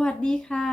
วัสดีค่ะ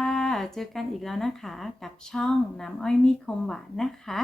เจอกันอีกแล้วนะคะกับช่องน้ำอ้อยมีคมหวานนะคะ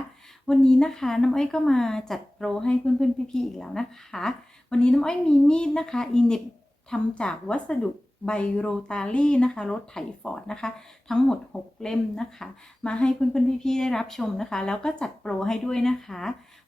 วันนี้นะคะน้ำอ้อยก็มาจัดโปรให้เพื่อนๆพี่ๆอีกแล้วนะคะ วันนี้น้ำอ้อยมีมีดนะคะอีน็ตทำจากวัสดุไบโรตารี่นะคะรถไถฟอร์ดนะคะ ทั้งหมด 6 เล่มนะคะ มาให้เพื่อนๆพี่ๆได้รับชมนะคะ แล้วก็จัดโปรให้ด้วยนะคะ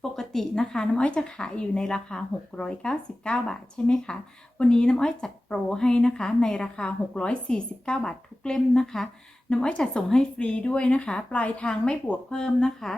ปกตินะคะ น้ำอ้อยจะขายอยู่ในราคา 699 บาทใช่ไหมคะ วันนี้น้ำอ้อยจัดโปรให้นะคะในราคา 649 บาททุกเล่มนะคะ น้ำอ้อยจัดส่งให้ฟรีด้วยนะคะ ปลายทางไม่บวกเพิ่มนะคะ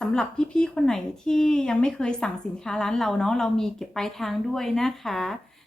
สำหรับพี่ๆคนไหนที่ยังไม่เคยสั่งสินค้าร้านเราเนาะเรามีเก็บปลายทางด้วยนะคะ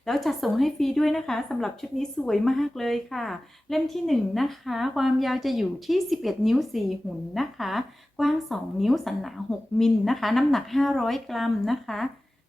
แล้วจัดส่งให้ฟรีด้วยนะคะสำหรับชุดนี้สวยมากเลยค่ะ เล่มที่1นงนะคะ ความยาวจะอยู่ที่ 11 นิ้ว 4 หุ่นนะคะ กว้าง 2 นิ้วสันหนา 6 มิลนะคะ น้ำหนัก 500 กรัมนะคะ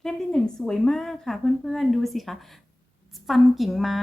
เล่มที่ 1 สวยมากค่ะ เพื่อนๆดูสิคะฟันกิ่งไม้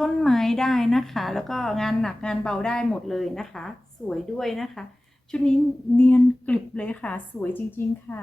ต้นไม้ได้นะคะ แล้วก็งานหนักงานเบาได้หมดเลยนะคะ สวยด้วยนะคะ ชุดนี้เนียนกริบเลยค่ะ สวยจริง ๆ ค่ะ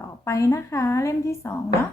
ต่อไปนะคะ เล่มที่2เนาะ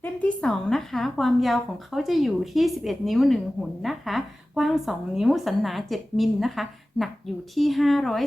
เล่มที่ 2 นะคะ ความยาวของเขาจะอยู่ที่ 11 นิ้ว 1 หุ่นนะคะ กว้าง 2 นิ้ว สันหนา 7 มิลนะคะ หนักอยู่ที่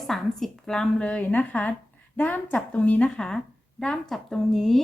530 กรัมเลยนะคะ ด้ามจับตรงนี้นะคะ ด้ามจับตรงนี้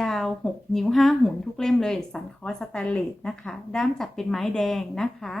ยาว 6 นิ้ว 5 หุ่นทุกเล่มเลย สันคอสแตนเลสนะคะ ด้ามจับเป็นไม้แดงนะคะ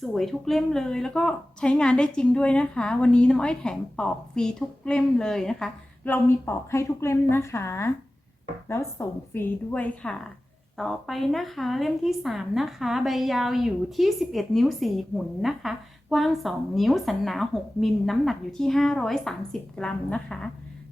สวยทุกเล่มเลย แล้วก็ใช้งานได้จริงด้วยนะคะ วันนี้น้ำอ้อยแถมปอกฟรีทุกเล่มเลยนะคะ เรามีปอกให้ทุกเล่มนะคะ แล้วส่งฟรีด้วยค่ะ ต่อไปนะคะเล่มที่ 3 นะคะ ใบยาวอยู่ที่ 11 นิ้ว 4 หุ่นนะคะ กว้าง 2 นิ้วสันหนา 6 มิลน้ำหนักอยู่ที่ 530 กรัมนะคะ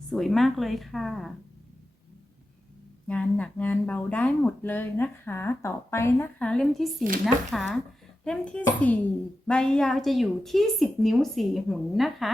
สวยมากเลยค่ะ งานหนักงานเบาได้หมดเลยนะคะ ต่อไปนะคะเล่มที่ 4 นะคะเล่มที่ 4 ใบยาวจะอยู่ที่ 10 นิ้ว 4 หุ่นนะคะ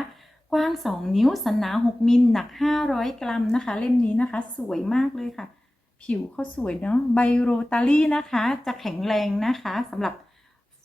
กว้าง 2 นิ้ว สันหนา 6 มิล หนัก 500 กรัมนะคะ เล่มนี้นะคะ สวยมากเลยค่ะ ผิวเขาสวยเนาะ ไบโรตารี่นะคะ จะแข็งแรงนะคะสำหรับ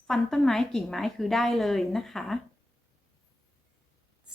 ฟันต้นไม้กิ่งไม้คือได้เลยนะคะ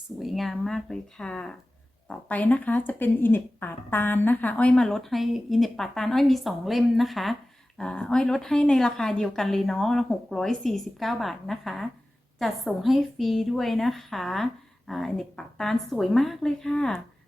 สวยงามมากเลยค่ะ ต่อไปนะคะจะเป็นอินเนปปาตานนะคะ อ้อยมาลดให้อินเนปปาตาน อ้อยมี 2 เล่มนะคะอาอ้อยลดให้ในราคาเดียวกันเลยเนาะ649บาทนะคะ จัดส่งให้ฟรีด้วยนะคะ อ่าอินเนปปาตานสวยมากเลยค่ะ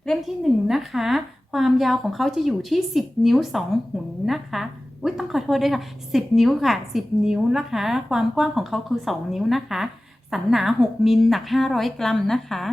เล่มที่1นะคะ ความยาวของเขาจะอยู่ที่ 10 นิ้ว 2 หุ่นนะคะอุ้ยต้องขอโทษด้วยค่ะ 10 นิ้วค่ะ 10 นิ้วนะคะ ความกว้างของเขาคือ 2 นิ้วนะคะ สันหนา 6 มิลหนัก 500 กรัมนะคะ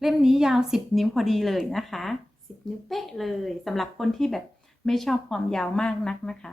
เล่มนี้ยาว 10 นิ้วพอดีเลยนะคะ 10 นิ้วเป๊ะเลยสำหรับคนที่แบบไม่ชอบความยาวมากนักนะคะ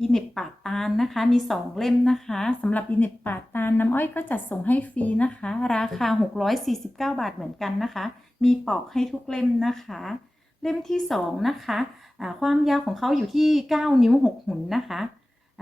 อีเน็ตปาดตาลนะคะ มี 2 เล่มนะคะสำหรับอีเน็ตปาดตาลน้ำอ้อยก็จัดส่งให้ฟรีนะคะ ราคา 649 บาทเหมือนกันนะคะ มีปอกให้ทุกเล่มนะคะ เล่มที่ 2 นะคะะความยาวของเขาอยู่ที่ 9 นิ้ว 6 หุ่นนะคะ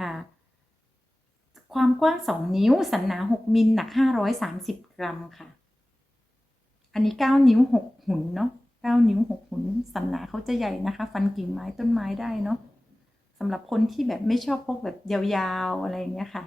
ะความกว้าง 2 นิ้ว สันหนา 6 มิลหนัก 530 กรัมค่ะ อันนี้ 9 นิ้ว 6 หุ่นเนาะ9นิ้ว 6 หุ่นสันหนาเขาจะใหญ่นะคะ ฟันกิ่งไม้ต้นไม้ได้เนาะ สำหรับคนที่แบบไม่ชอบพกแบบยาวๆอะไรอย่างเงี้ยค่ะ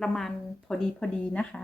ประมาณพอดีพอดีนะคะ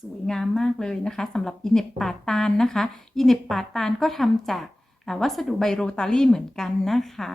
สวยงามมากเลยนะคะสำหรับอินเนปปาตานนะคะอินเนปปาตานก็ทำจากวัสดุไบโรตารี่เหมือนกันนะคะ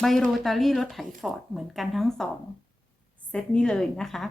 ไบโรตารี่รถไถฟอร์ดเหมือนกันทั้งสองเซตนี้เลยนะคะ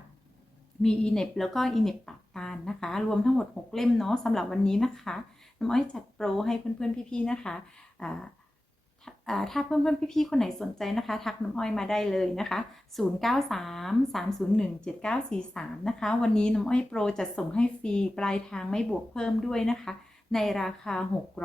มีอีเนปแล้วก็อีเนปปาตานนะคะ รวมทั้งหมด 6 เล่มเนาะสำหรับวันนี้นะคะ น้ำอ้อยจัดโปรให้เพื่อนๆ พี่ๆ นะคะ ถ้าเพื่อนๆพี่ๆคนไหนสนใจนะคะ ทักน้ำอ้อยมาได้เลยนะคะ 0933017943 นะคะ วันนี้น้ำอ้อยโปรจะส่งให้ฟรีปลายทางไม่บวกเพิ่มด้วยนะคะ ในราคา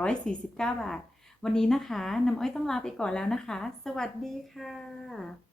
649 บาท วันนี้นะคะน้ำอ้อยต้องลาไปก่อนแล้วนะคะ สวัสดีค่ะ